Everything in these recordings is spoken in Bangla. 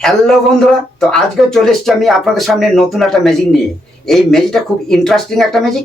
হ্যালো বন্ধুরা, তো আজকে চলে এসেছি আমি আপনাদের সামনে নতুন একটা ম্যাজিক নিয়ে। এই ম্যাজিকটা খুব ইন্টারেস্টিং একটা ম্যাজিক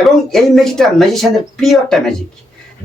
এবং এই ম্যাজিকটা ম্যাজিশিয়ানদের প্রিয় একটা ম্যাজিক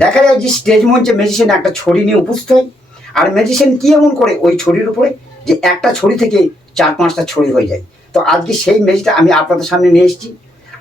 দেখা যায় যে স্টেজ মঞ্চে ম্যাজিশিয়ান একটা ছড়ি নিয়ে উপস্থিত হয়, আর ম্যাজিশিয়ান কী এমন করে ওই ছড়ির উপরে যে একটা ছড়ি থেকে চার পাঁচটা ছড়ি হয়ে যায়। তো আজকে সেই ম্যাজিকটা আমি আপনাদের সামনে নিয়ে এসেছি।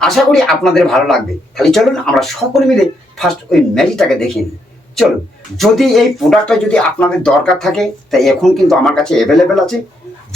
আশা করি আপনাদের ভালো লাগবে। তাহলে চলুন আমরা সকলে মিলে ফার্স্ট ওই ম্যাজিকটাকে দেখে নিই চলুন, যদি এই প্রোডাক্টটা যদি আপনাদের দরকার থাকে তা এখন কিন্তু আমার কাছে অ্যাভেলেবেল আছে।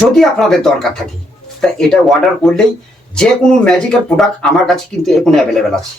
যদি আপনাদের দরকার থাকে তা এটা অর্ডার করলেই যে কোনো ম্যাজিকের প্রোডাক্ট আমার কাছে কিন্তু এখন অ্যাভেলেবেল আছে।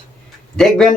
দেখবেন,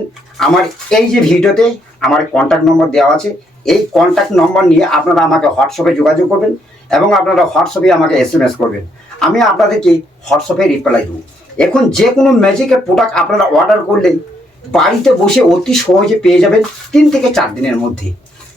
আমার এই যে ভিডিওতে আমার কন্ট্যাক্ট নম্বর দেওয়া আছে, এই কন্ট্যাক্ট নম্বর নিয়ে আপনারা আমাকে হোয়াটসঅ্যাপে যোগাযোগ করবেন এবং আপনারা হোয়াটসঅ্যাপে আমাকে এস এম এস করবেন। আমি আপনাদেরকে হোয়াটসঅ্যাপে রিপ্লাই দেবো। এখন যে কোনো ম্যাজিকের প্রোডাক্ট আপনারা অর্ডার করলেই বাড়িতে বসে অতি সহজে পেয়ে যাবেন তিন থেকে চার দিনের মধ্যে।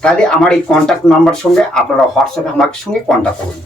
তাহলে আমার এই কন্ট্যাক্ট নাম্বার সঙ্গে আপনারা হোয়াটসঅ্যাপে আমার সঙ্গে কন্ট্যাক্ট করুন।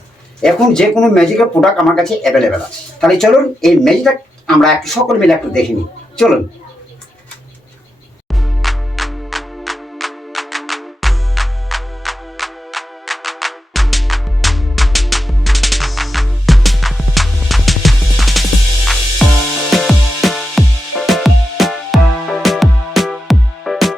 এখন যে কোনো ম্যাজিকের প্রোডাক্ট আমার কাছে অ্যাভেলেবেল আছে। তাহলে চলুন, এই ম্যাজিকটা আমরা একটু সকল মিলে একটু দেখে নিই। চলুন।